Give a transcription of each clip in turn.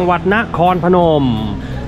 จังหวัดนครพนม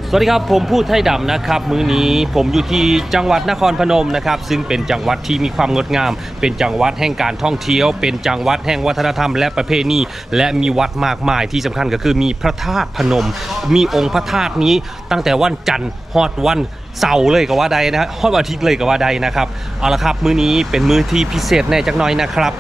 สวัสดีครับผมพูดไทยดำนะครับ มื้อนี้ผมอยู่ที่จังหวัดนครพนมนะครับ ซึ่งเป็นจังหวัดที่มีความงดงาม เป็นจังหวัดแห่งการท่องเที่ยว เป็นจังหวัดแห่งวัฒนธรรมและประเพณี และมีวัดมากมายที่สำคัญก็คือมีพระธาตุพนม มีองค์พระธาตุนี้ตั้งแต่วันจันทร์ฮอดวันเสาร์เลยก็ว่าใดนะฮอดวันอาทิตย์เลยก็ว่าใดนะครับเอาละครับมื้อนี้เป็นมื้อที่พิเศษแน่จักหน่อยนะครับ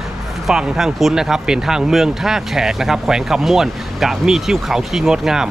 ฝั่งทางพุ้นนะครับเป็นทางเมืองท่าแขกนะครับแขวงคำม่วนกับมีทิวเขาที่งดงาม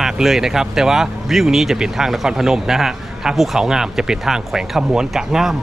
มากๆเลยนะครับแต่ว่าวิวนี้จะเป็นทางนครพนมนะฮะถ้าภูเขางามจะเป็นทางแขวงคำม่วนกะงาม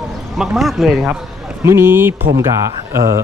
มาก ๆเลยนะครับมื้อนี้ผมกะเอ่อ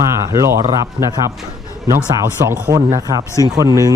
มารอรับนะครับน้องสาวสองคนนะครับ ซึ่งคนนึง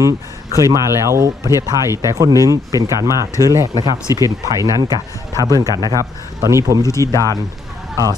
เคยมาแล้วประเทศไทย แต่คนนึงเป็นการมาเทือแรกนะครับสิเพนไผ่นั้นกะท่าเบื้องกันนะครับ ตอนนี้ผมอยู่ที่ดาน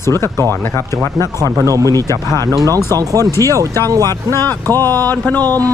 ศุลกากรนะครับจังหวัดนครพนมมือนี้จะพาน้องๆสองคนเที่ยวจังหวัดนครพนม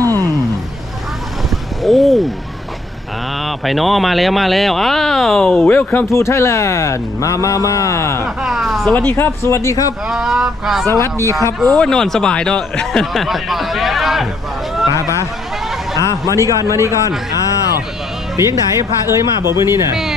โอ้อ้าวไผ่น้อมาแล้วมาแล้วอ้าว welcome to Thailand มามามาสวัสดีครับ สวัสดีครับ ครับครับสวัสดีครับโอ้ยนอนสบายเนาะไปไปอ้าวมานี่ก่อนมานี่ก่อนอ้าวเปียงไหนพาเอ้ยมาบอกมือนี้น่ะแม่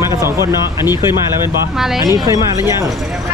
มากันสองคนเนาะอันนี้เคยมาแล้วเป็นบอมาแล้วอันนี้เคยมาแล้วยัง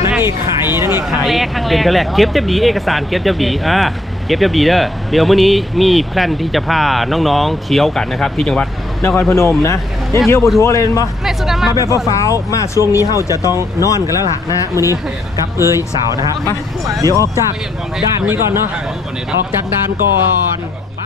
นางเอกไข่นางเอกไข่ครั้งแรกครั้งแรก เป็นครั้งแรกเก็บเจ็บดีเอกสารเก็บเจ็บดีอ่าเก็บเจ็บดีเด้อเดี๋ยวมื้อนี้มีแพลนที่จะพาน้องๆเที่ยวกันนะครับที่จังหวัดนครพนมนะยังเที่ยวบทัวร์เลยเป็นบอแม่สุดามามาแบบฟ้าวๆมาช่วงนี้เฮาจะต้องนอนกันแล้วล่ะนะฮะมื้อนี้กับเอยสาวนะฮะไปเดี๋ยวออกจากด้านนี้ก่อนเนาะออกจากด้านก่อนไป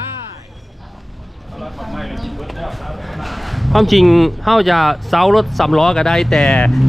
ความจริงเฮาจะเซารถสำล้อก็ได้ แต่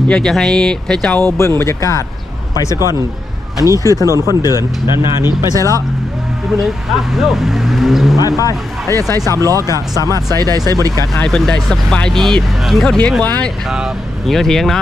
อยากจะให้ให้เจ้าเบิ่งบรรยากาศไปซะก่อน อันนี้คือถนนคนเดินด้านหน้านี้ไปใส่แล้วนี่คุณนึงอะเร็วไปไปถ้าจะใส่สามล้อกะสามารถใส่ได้ใส่บริการอายเป็นได้สบายดี กินข้าวเที่ยงไว้ครับกินข้าวเที่ยงนะ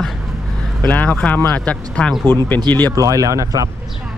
เวลาเขาข้ามมาจากทางพุนเป็นที่เรียบร้อยแล้วนะครับ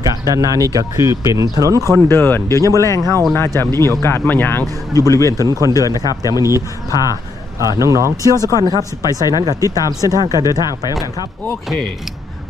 กะด้านหน้านี้ก็คือเป็นถนนคนเดิน เดี๋ยวยังเมื่อแรงเข้าน่าจะได้มีโอกาสมาหยางอยู่บริเวณถนนคนเดินนะครับ แต่วันนี้พาเอ่อ น้องๆเที่ยวสักก่อนนะครับสิไปไซนั้นกับติดตามเส้นทางการเดินทางไปด้วยกันครับ โอเค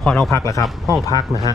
ห้องพักแล้วครับ ห้องพักนะฮะ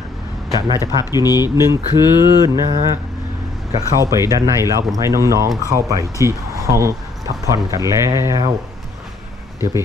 ก็น่าจะพักอยู่นี้หนึ่งคืนนะฮะก็เข้าไปด้านในแล้วผมให้น้องๆเข้าไปที่ห้องพักผ่อนกันแล้ว เดี๋ยวไป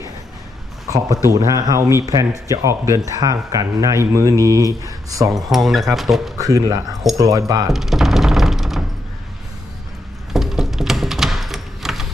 เคาะประตูนะฮะเฮามีแพลนจะออกเดินทางกันในมื้อนี้ 2 ห้องนะครับ ตกคืนละ 600 บาท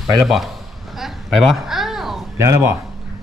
ไปแล้วบ่ ไปบ่อ้าวแล้วแล้วบ่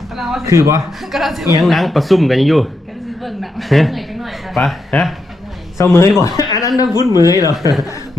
กำลังว่าคือบ่กำลังจะอิหยังหนังประซุ่มกันอยู่กำลังจะเบิ่งหนังฮะไปฮะเศร้ามือยบ่ อันนั้นต้องพูดมือยเหรอ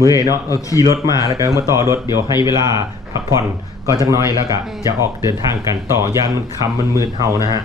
มือยเนาะเอาขี่รถมาแล้วก็มาต่อรถเดี๋ยวให้เวลาพักผ่อนก่อนจักหน้อยแล้วก็จะออกเดินทางกันต่อยานมันคำมันมืดเฮานะฮะ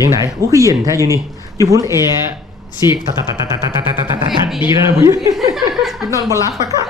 ยังไงอู้คือเย็นแท้อยู่นี่อยู่พุ่นแอร์สีกตัดตัดตัดตัดตัดตัดตัดตัดตัดตัดดีแล้วนะพุ่นนอนบนรักปะคะ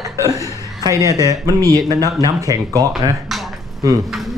ใครเนี่ยแต่มันมีน้ำน้ำแข็งเกาะนะอืมแต่ดี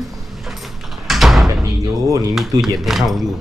อยู่นี่มีตู้เย็นให้เฮาอยู่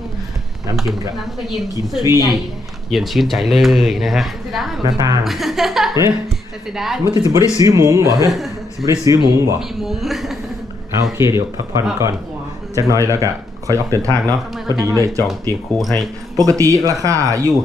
น้ำเย็นกับน้ำก็เย็นกินฟรีเย็นชื่นใจเลยนะฮะเสียดายหน้าต่างเอ๊ะแต่เสียดายมันจะไม่ได้ซื้อมุ้งบ่เฮ้ยจะไม่ได้ซื้อมุ้งบ่มีมุ้งเอาโอเคเดี๋ยวพักผ่อนก่อนจักหน้อยแล้วก็คอยออกเดินทางเนาะพอดีเลยจองเตียงคู่ให้ ปกติราคาอยู่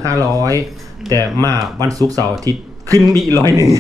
500แต่มาวันศุกร์เสาร์อาทิตย์ขึ้นมีร้อยหนึ่ง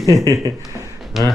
นะ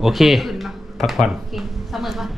โอเคขึ้นมาพักผ่อนโอเคเสมอก่อน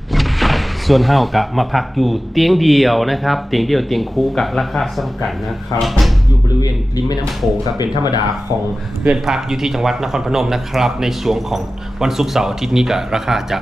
ส่วนเฮากะมาพักอยู่เตียงเดียวนะครับ เตียงเดียวเตียงคู่กะราคาสำกันนะครับ อยู่บริเวณริมแม่น้ำโขงก็เป็นธรรมดาของเพื่อนพักอยู่ที่จังหวัดนครพนมนะครับ ในช่วงของวันศุกร์เสาร์อาทิตย์นี้ก็ราคาจะ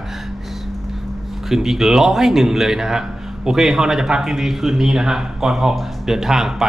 ขึ้นอีกร้อยหนึ่งเลยนะฮะโอเคเฮาน่าจะพักที่นี่คืนนี้นะฮะก่อนออกเดินทางไป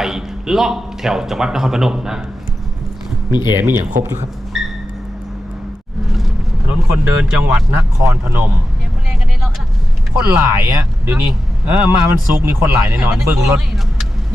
เลาะแถวจังหวัดนครพนมนะ มีแอร์มีอย่างครบอยู่ครับถนนคนเดินจังหวัดนครพนม คนหลายอะเดี๋ยวนี้เออมามันซุกนี่คนหลายแน่นอน เบิ้งรถ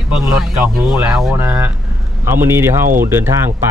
เบิ้งรถกระหูแล้วนะฮะเอามื้อนี้เดี๋ยวเฮาเดินทางไป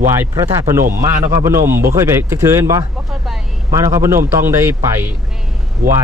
ไหว้พระธาตุพนมมานครพนมบ่เคยไปจักเทื่อเห็นปะบ่เคยไปมานครพนมต้องได้ไปแม่ไหว้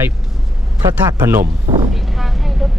พระธาตุพนมมีทางให้รถ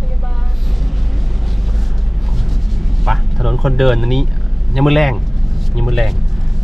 พยาบาลปะถนนคนเดินอันนี้ยังมือแรงยังมือแรง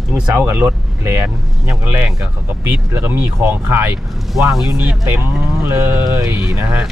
ยังมือเสาร์กับรถ แลนยังกันแรงกับเขาก็ปิด แล้วก็มีของขายว่างอยู่นี่เต็มเลยนะฮะ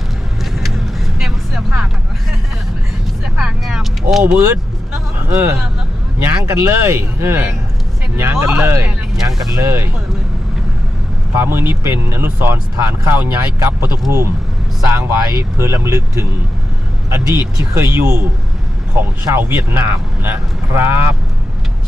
เดี๋ยวเสื้อผ้ากันวะเสื้อผ้างาม โอ้บืดเนาะเอองามเนาะย้างกันเลยเออเส้นย้างกันเลยย้างกันเลยเปิดเลยฝ่ามือนี้เป็นอนุสรณ์สถานข้าวย้ายกลับปฐภูมิสร้างไว้เพื่อลำลึกถึงอดีตที่เคยอยู่ของชาวเวียดนามนะครับ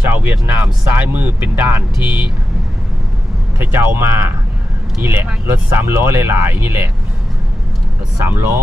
ชาวเวียดนามซ้ายมือเป็นด้านที่ไทยเจ้ามา นี่แหละ รถสามล้อหลาย ๆ นี่แหละ รถสามล้อ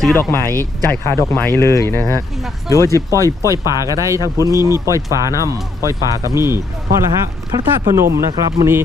ซื้อดอกไม้จ่ายค่าดอกไม้เลยนะฮะที่มักหรือว่าจะปล่อยปล่อยปลาก็ได้ทางพุ้นมีมีปล่อยปลาน้ำปล่อยปลาก็มีพอละฮะพระธาตุพนมนะครับวันนี้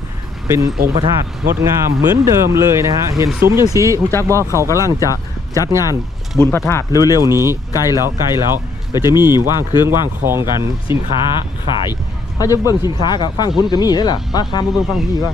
เป็นองค์พระธาตุงดงามเหมือนเดิมเลยนะฮะเห็นซุ้มยังสีฮูจักบอกเขากำลังจะจัดงาน บุญพระธาตุเร็วๆนี้ใกล้แล้วใกล้แล้วก็จะมีว่างเครื่องว่างคลองกันสินค้าขาย ถ้าจะเบิ่งสินค้ากับฟังพุ้นก็มีได้ล่ะป้าพามาเบิ่งฟังพี่ว่า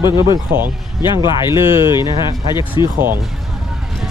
เบิ่งก็เบิ่งของย่างหลายเลยนะฮะถ้าอยากซื้อของ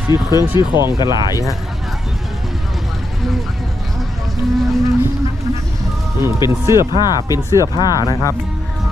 ซื้อเครื่องซื้อของกันหลายฮะอืมเป็นเสื้อผ้าเป็นเสื้อผ้านะครับ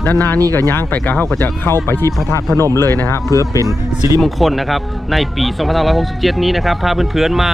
ด้านหน้านี้ก็ย่างไปก็เข้าก็จะเข้าไปที่พระธาตุพนมเลยนะฮะเพื่อเป็นสิริมงคลนะครับ ในปี2567 นี้นะครับพาเพื่อนๆมา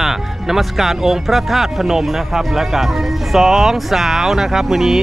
นมัสการองค์พระธาตุพนมนะครับ แล้วก็สองสาวนะครับมือนี้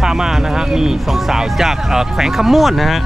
พามานะฮะมีสองสาวจากเอ่อแขวงคำม่วนนะฮะ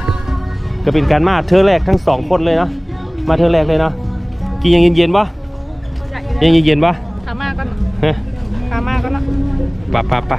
ก็เป็นการมาเธอแรกทั้งสองคนเลยเนาะมาเธอแรกเลยเนาะกินยังเย็นๆปะยังเย็นๆปะขามาก็ฮะขามาก็เนาะปะปะปะ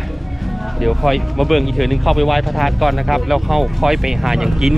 เดี๋ยวค่อยมาเบิ่งอีกเถือนึงเข้าไปไหว้พระธาตุก่อนนะครับ แล้วเข้าค่อยไปหาอย่างกิน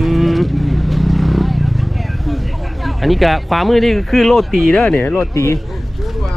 อันนี้ก็ขวามือนี่ก็คือโรตีเด้อเนี่ยโรตี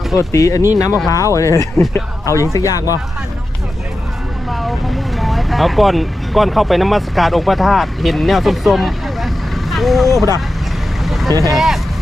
โรตีอันนี้น้ำมะพร้าวอันนี้เอาอย่างสักอย่างบ่เบาข้าวมูน้อยค่ะเอาก้อนก้อนเข้าไปนมัสการองค์พระธาตุเห็นแนวส้มๆโอ้พระดา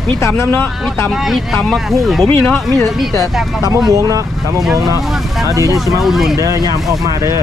มีตำน้ำเนาะ มีตำมีตำมะคุ้งบ่มีเนาะ มีแต่มีแต่ตำมะม่วงเนาะตำมะม่วงเนาะเอาเดี๋ยวจะชิมาอุ่นนุนเด้อยามออกมาเด้อ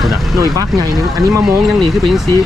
คุณอะหน่วยบักใหญ่หนึง อันนี้มะม่วงยังหนีขึ้นไปยังซี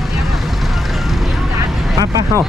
ไปไปเข้า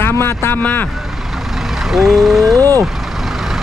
ตามมาตามมา โอ้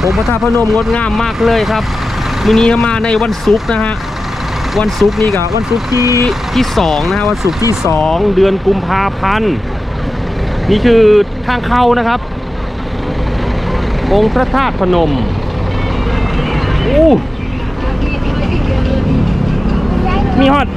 องค์พระธาตุพนมงดงามมากเลยครับมื้อนี้มาในวันศุกร์นะฮะ วันศุกร์นี่กับวันศุกร์ที่ที่สองนะฮะ วันศุกร์ที่สองเดือนกุมภาพันธ์ นี่คือทางเข้านะครับ องค์พระธาตุพนมโอ้มีฮอด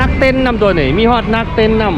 นักเต้นนำตัวไหนมีฮอดนักเต้นนำ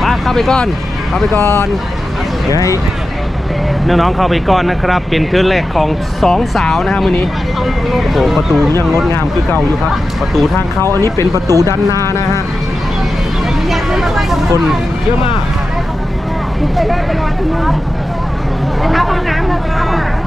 ไปเข้าไปก่อน เข้าไปก่อน เดี๋ยวให้น้องๆเข้าไปก่อนนะครับ เป็นเทือนแรกของสองสาวนะครับมื้อนี้โอ้ประตูยังงดงามคือเก่าอยู่ครับ ประตูทางเข้าอันนี้เป็นประตูด้านหน้านะฮะ คนเยอะมากไปเลยไปรอที่นู้นไปเข้าห้องน้ำเลยไปเข้าห้องน้ำ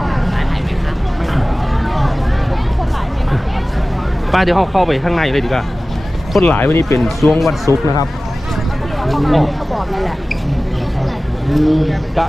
ป้าเดี๋ยวเขาเข้าไปข้างในเลยดีกว่า คนหลายวันนี้เป็นช่วงวันศุกร์นะครับโอ้เขาบอกนั่นแหละกะ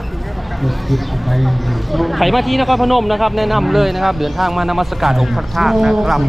ไขมาที่นครพนมนะครับ แนะนำเลยนะครับ เดินทางมานมัสการองค์พระธาตุนะครับ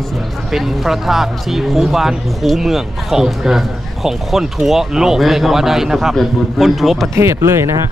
เป็นพระธาตุที่คูบ้านคูเมืองของ ของคนทั่วโลกเลยก็ว่าได้นะครับ คนทั่วประเทศเลยนะฮะ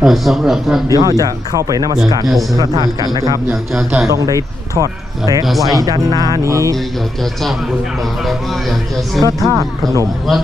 เอ่อสำหรับท่านที่เดี๋ยวเราจะเข้าไปนมัสการองค์พระธาตุกันนะครับอยากจะได้ต้องได้ทอดแตะไว้ด้านหน้านี้อยากจะสร้างบุญบารมีอยากจะซื้อพระธาตุพนมวัด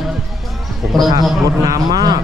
องค์พระธาตุงดงามมาก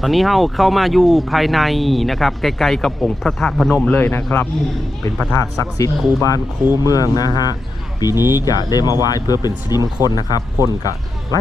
ตอนนี้เฮาเข้ามาอยู่ภายในนะครับใกลๆกับองค์พระธาตุพนมเลยนะครับ เป็นพระธาตุศักดิ์สิทธิ์คูบ้านคูเมืองนะฮะปีนี้จะได้มาไหว้เพื่อเป็นสิริมงคลนะครับคนก็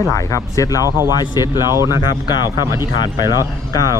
หลายๆครับเสร็จแล้วเขาไหว้เสร็จแล้วนะครับก้าวข้ามอธิษฐานไปแล้วก้าว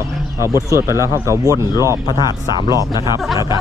บทสวดไปแล้วเขาก็วนรอบพระธาตุสามรอบนะครับ แล้วก็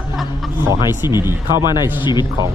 ขอให้สิ่งดีๆเข้ามาในชีวิตของ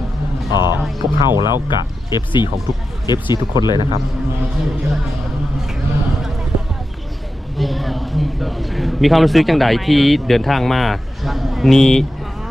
เออพวกเฮาแล้วกับ FC ของทุก FC ทุกคนเลยนะครับ มีความรู้สึกจังใดที่เดินทางมานี่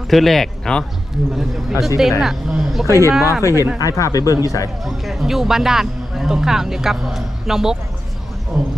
เธอแรกเนาะเอาสิเต้นอะบ่เคยเห็นบ่มาเคยเห็นไอ้ายภาพไปเบิ่งอยู่ไสอยู่บ้านด่านตรงข้ามเดี๋ยวกับน้องบก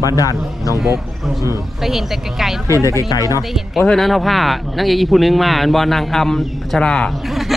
บ้านด่านหน้องบกอืมเคยเห็นแต่ไกลๆเห็นแต่ไกลๆเนาะได้เห็นเพราะเธอนั้นเอาผ้านางเอกอีกผู้หนึงมาอันบอนางอำพัชรา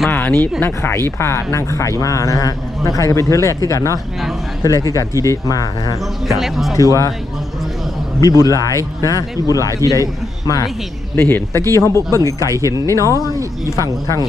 มาอันนี้นางไข่ผ้านางไข่มานะฮะนางไข่ก็เป็นเธอแรกที่กันเนาะแม่นเธอแรกที่กันที่ได้มานะฮะครั้งแรกของสองถือว่าคนเลย มีบุญหลายนะมีบุญหลายที่ได้มาได้เห็นตะกี้ห้องเบิ้งไก่เห็นน้อยๆฝั่งทาง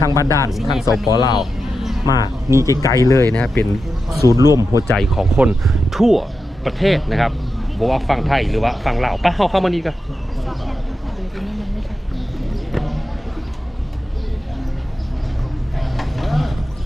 ทางบ้านด้านทางสปอเลามามีไกลๆเลยนะครับเป็นศูนย์ร่วมหัวใจของคนทั่วประเทศนะครับบอกว่าฝั่งไทยหรือว่าฝั่งลาวไปเข้าเข้ามานี่กัน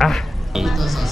อะ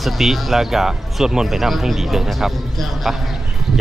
สติลากะสวดมนต์ไปนำทั้งดีเลยนะครับปะ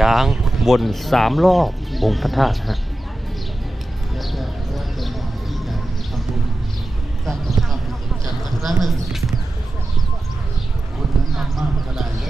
ยาง วนสามรอบองค์พระธาตุฮะเด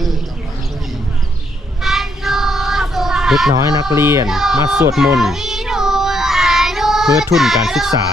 ้อกำลังก็ดีเด็กน้อยนักเรียนมาสวดมนต์เพื่อทุนการศึกษา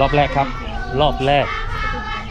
รอบแรกครับ รอบแรก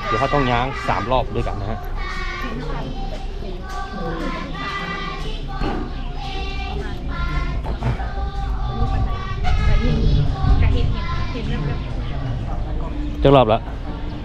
เดี๋ยวเขาต้องย้างสามรอบด้วยกันนะฮะจะรอบแล้ว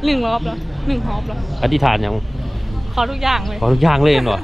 หนึ่งรอบแล้วหนึ่งฮอบแล้วอธิษฐานยังขอทุกอย่างเลยขอทุกอย่างเลยเหรอ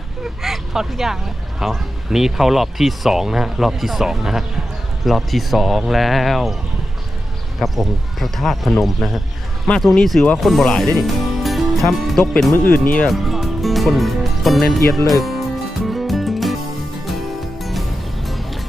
ขอทุกอย่างเลยเอานี่เข้ารอบที่สองนะฮะรอบที่สองนะฮะรอบที่สองแล้ว กับองค์พระธาตุพนมนะฮะมาตรงนี้ถือว่าคนโบราณได้นี่ถ้าตกเป็นมืออื่นนี้แบบคนคนแน่นเอียดเลย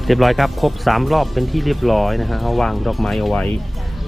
เรียบร้อยครับครบสามรอบเป็นที่เรียบร้อยนะฮะเอาวางดอกไม้เอาไว้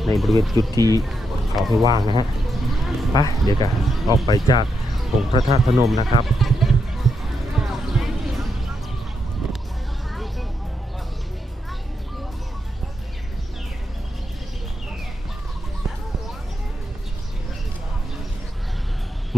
ในบริเวณจุดที่เขาให้ว่างนะฮะไปเดี๋ยวกันออกไปจากองค์พระธาตุพนมนะครับ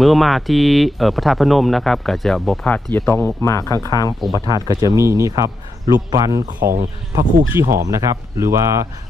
เมื่อมาที่เอ่อพระธาตุพนมนะครับ ก็จะบพาดที่จะต้องมาข้างๆ องค์พระธาตุก็จะมีนี่ครับรูปปั้นของพระครูขี้หอมนะครับ หรือว่า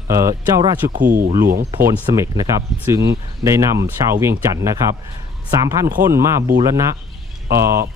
เเจ้าราชครูหลวงโพนเสม็กนะครับ ซึ่งได้นำชาวเวียงจันทร์นะครับ3,000คนมาบูรณะ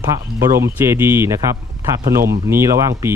พระบรมเจดีย์นะครับธาตุพนมนี้ระหว่างปี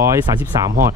2233 ฮอด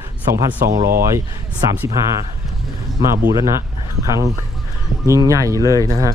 2235 มาบูรณะครั้งยิ่งใหญ่เลยนะฮะ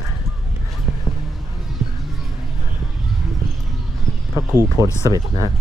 ระครูพลเสม็ดนะฮะ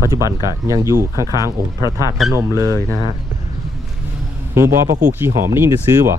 ปัจจุบันก็ยังอยู่ข้างๆองค์พระธาตุพนมเลยนะฮะหมูบอพระครูขี้หอมนี่ยินได้ซื้อบ่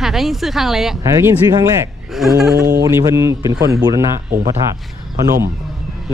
หาได้ยินซื้อครั้งแรกหาได้ยินซื้อครั้งแรก โอ้นี่เพิ่นเป็นคนบูรณะองค์พระธาตุพนม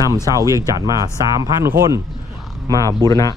นำชาวเวียงจันทร์มา3,000คนมาบูรณะ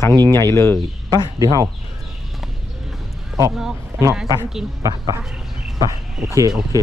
ครั้งยิ่งใหญ่เลยไปะเดี๋ยวเฮาออกนอกงอกไปหาซื้อกินไปไปไปโอเคโอเค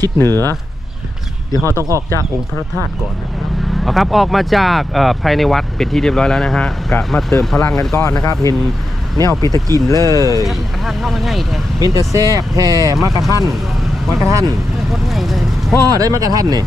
ทิศเหนือ เดี๋ยวเราต้องออกจากองค์พระธาตุก่อนนะครับเอาครับออกมาจากเอ่อภายในวัดเป็นที่เรียบร้อยแล้วนะฮะกะมาเติมพลังกันก่อนนะครับเห็นแนวปิตะกินเลยกระทันเข้ามาง่ายแท้เป็นแต่แซ่บแท้มากระทันมากระทันโคตรง่ายเลยห่อได้มากระทันนี่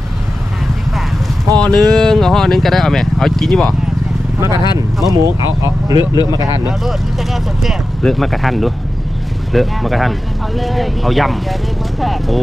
สิบบาทห่อหนึ่งเอาห่อหนึ่งก็ได้เอาไหมเอากินยี่บ่มากระทันมะม่วงเอาเอาเลือกเลือกมากระทันดูเอาโลดที่จะได้สดแซ่บเลือกมากระทันดูเลือกมากระทันเอาเลยเอายำอย่าเลยมันแซ่บโอ้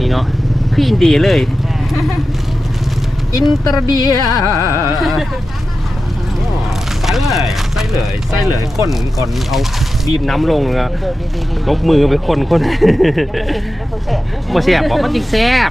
นี่เนาะพี่อินเดียเลย อินเตอร์เดียใส่เลยใส่เลยใส่เลยคนก่อนเอาบีบน้ำลงนะเดี๋ยวดีๆๆลบมือไปคนคนแล้วก็แซ่บมาแซ่บบอกมันจิกแซ่บ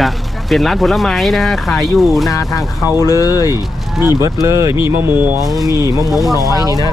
กะเป็นร้านผลไม้นะขายอยู่นาทางเขาเลย มีเบิร์ดเลย มีมะม่วง มีมะม่วงน้อยนี่นะ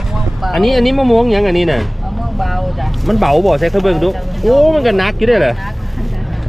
อันนี้อันนี้มะม่วงหยังอันนี้น่ะมะม่วงเบาจ้ะมันเบาบ่ใส่ข้าวเบิ่งดูโอ้มันก็หนักอยู่ได้อเหรอ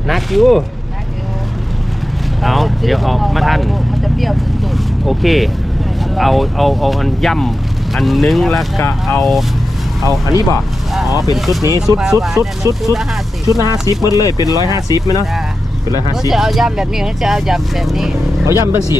หนักอยู่นักอยู่ เอาเดี๋ยวเอามาทันมันจะเปรี้ยวสุดโอเค ๆเอาเอาเอาอันย่ำอันนึงแล้วก็เอาเอาอันนี้บ่อ๋อเป็นชุดนี้ชุดชุดชุดชุดชุดชุดละห้าสิบหมดเลยเป็นร้อยห้าสิบไหมเนาะจ้ะเป็นร้อยห้าเขาสิบจะเอายำแบบนี้เขาจะเอายำแบบนี้เอาย่ำเป็นสิ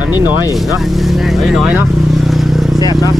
อันนี้น้อยเนาะอันนี้น้อยเนาะแซ่บเนาะ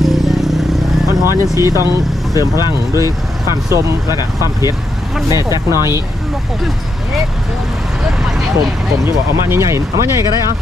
มันฮ้อนยังสีต้องเติมพลังด้วยความส้มแล้วก็ความเผ็ดแน่จักหน่อย ผมผมอยู่บอกเอามาใหญ่ๆเอามาใหญ่ก็ได้อา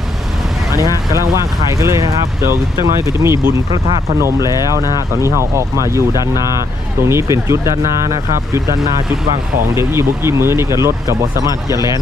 อันนี้ฮะกำลังว่างขายกันเลยนะครับเดี๋ยวจักหน้อยก็จะมีบุญพระธาตุพนมแล้วนะฮะตอนนี้เราออกมาอยู่ด้านนา ตรงนี้เป็นจุดด้านนานะครับ จุดด้านนาจุดวางของเดี๋ยวอีบุกี้มือนี่ก็รถกับบอสามารถจะแลน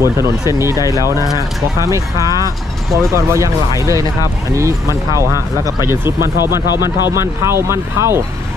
บนถนนเส้นนี้ได้แล้วนะฮะพ่อค้าไม่ค้าบอกไว้ก่อนว่ายังหลายเลยนะครับ อันนี้มันเผาฮะแล้วก็ไปจนสุดมันเผามันเผามันเผามันเผามันเผา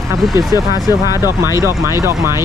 ถ้าพูดเป็นเสื้อผ้าเสื้อผ้าดอกไม้ดอกไม้ดอกไม้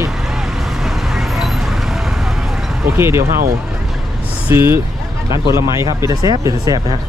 โอเคเดี๋ยวเราซื้อร้านผลไม้ครับเป็นตะแซบเป็นตะแซบนะฮะ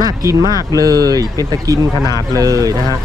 น่ากินมากเลย เป็นตะกินขนาดเลยนะฮะ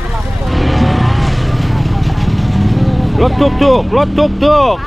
รถตุกตุกรถตุกตุก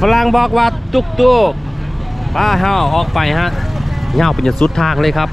ฝรั่งบอกว่าตุกตุกป้าเฮาออกไปฮะเงาเป็นจะสุดทางเลยครับ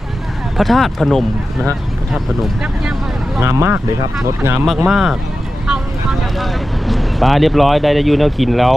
พระธาตุพนมนะฮะพระธาตุพนมจับยามมางามมากเลยครับงดงามมากเอาเอาเดี๋ยวเอาเลยๆปลาเรียบร้อยได้ได้อยูแนวกินแล้ว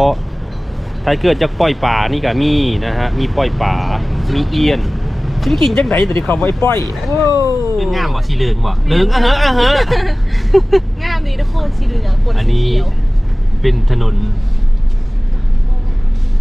ถ้าเกิดจะปล่อยป่านี่ก็มีนะฮะ มีปล่อยป่า มีเอียนจะไปกินจังไหนแต่ที่เขาไว้ปล่อยเป็นงามบ่สีเหลืองบ่เหลืองอะเฮะอะเฮะงามดีทุกคนสีเหลืองคนอันนี้เขียวเป็นถนน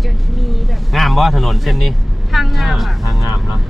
จะมีแบบงามบ่ถนนเส้นนี้ ทางงามอะทางงามเนาะ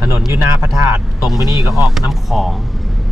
ถนนอยู่หน้าพระธาตุตรงไปนี่ก็ออกน้ำของ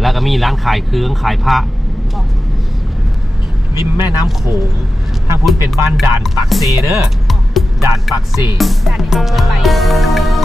แล้วก็มีร้านขายเครื่องขายพระบอกริมแม่น้ำโขง ทางพุ้นเป็นบ้านด่านปากเซเด้อด่านปากเซด่านที่เราจะไป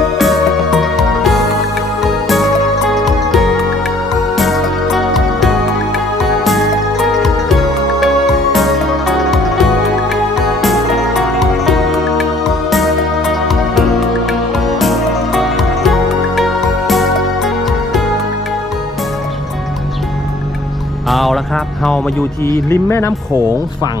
มาอยู่ที่ริมแม่น้ำโขงฝั่ง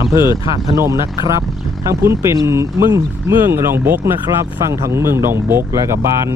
อำเภอธาตุพนมนะครับทางพุ้นเป็นเมืองเมืองดองบกนะครับ ฝั่งทางเมืองดองบกแล้วกับบ้าน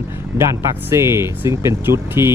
ด้านปากเซ ซึ่งเป็นจุดที่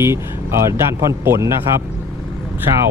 ด้านพ่อนปนนะครับชาว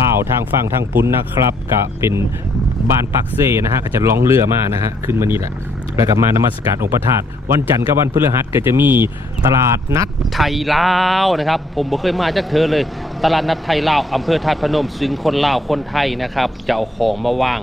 ลาวทางฝั่งทางพุ้นนะครับก็เป็น บ้านปักเซนะฮะก็จะล่องเรือมานะฮะขึ้นมานี่แหละ แล้วก็มานมัสการองค์พระธาตุวันจันทร์กับวันพฤหัสก็จะมีตลาดนัดไทยลาวนะครับ ผมบ่เคยมาจากเธอเลย ตลาดนัดไทยลาวอำเภอธาตุพนมซึ่งคนลาวคนไทยนะครับจะเอาของมาวาง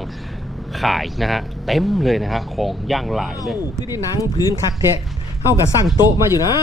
ขายนะฮะเต็มเลยนะฮะของย่างหลายเลยคือได้นังพื้นคักแท้เฮากับสั่งโต๊ะมาอยู่นะ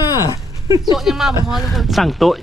โซะยังมาบ่ฮอทุกคนสั่งโต๊ะ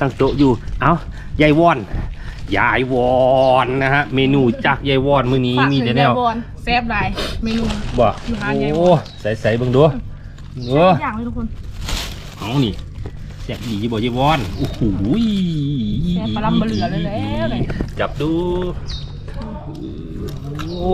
สั่งโต๊ะอยู่ เอายายวอน ยายวอนนะฮะเมนูจากยายวอนมื้อนี้ฝากมีถึแต่งแนยายวบอลแซ่บหลายเมนูบ่อยู่ร้านยายวอนโอ้ใส่ใส่ๆเบิ่งดูดูทุกอย่างเลยทุกคนเอานี่แซ่บดีบ่ยายวอนโอ้โหแซ่บปลาลำบะเหลือเลยแล้วเลยจับดูโอ้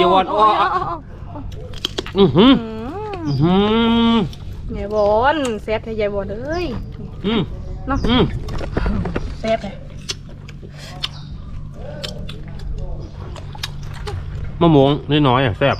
ยายวอนโอ้โเอาเอาเอาอือหืออืมอื้อหือยายบอลแซ่บแท้ยายบอลเอ้ยอืมเนาะอืมแซ่บเล มะม่วงน้อยๆอะแซ่บ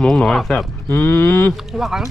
มะม่วงน้อยแซ่บอืมหวาน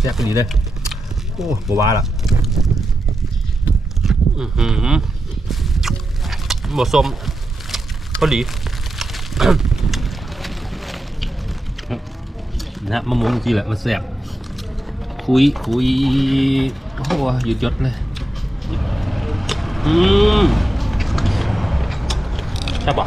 แซ่บไปดีเลยโอ้บัวาละอือหือบสมพอดีนะมะม่วงจริงแหละมันแซ่บคุยคุยโอ้โหหยุดยศเลยอืมแซ่บป่ะ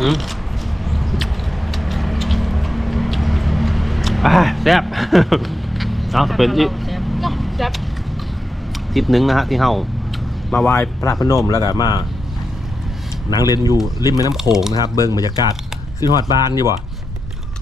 อืมอ่าแซ่บ เอาเป็นอีกเนาะแซ่บทริปหนึงนะฮะที่เฮามาไหว้พระพนมแล้วก็มานั่งเล่นอยู่ริมแม่น้ำโขงนะครับ เบิ่งบรรยากาศขึ้นฮอดบ้านนี่บ่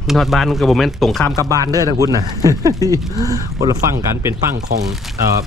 ขึ้นฮอดบ้านกับโมเมนต์ตรงข้ามกับบ้านเด้อทางคุณนะคนละฝั่งกันเป็นฝั่งของเอ่อ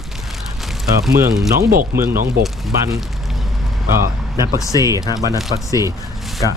เอ่อเมืองหนองบก เมืองหนองบกบ้านเอ่อดันปักเซฮะบ้านดันปักเซกะ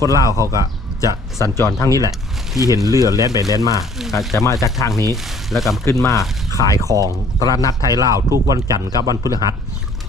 คนลาวเขาก็จะสัญจรทางนี้แหละ ที่เห็นเรือแล่นไปแล่นมาก็จะมาจากทางนี้แล้วก็ขึ้นมาขายของตลาดนัดไทยลาวทุกวันจันทร์กับวันพฤหัส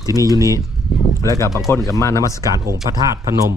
ที่มีอยู่นี้แล้วก็บางคนก็มานมัสการองค์พระธาตุพนม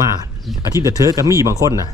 มาอาทิตย์เดอะเทอร์ก็มีบางคนนะ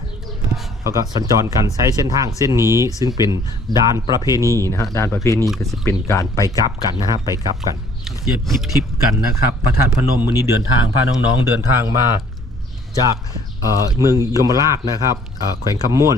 เขาก็สัญจรกันใช้เส้นทางเส้นนี้ซึ่งเป็นด่านประเพณีนะฮะด่านประเพณีก็จะเป็นการไปกลับกันนะฮะไปกลับกันเทียบทิปทิปกันนะครับพระธาตุพนมวันนี้เดินทางพาน้องๆเดินทางมา จากเอ่อเมืองยมราชนะครับเอ่อแขวงคำม่วน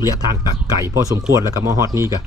ระยะทางตักไก่พอสมควรแล้วก็มาฮอดนี่ก็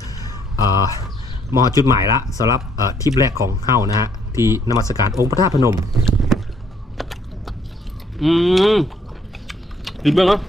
เอ่อมาฮอดจุดหมายละสำหรับเอ่อทริปแรกของเฮานะฮะที่นมัสการองค์พระธาตุพนม อืมดีเบ้างเนาะ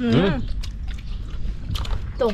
อือืมมตรง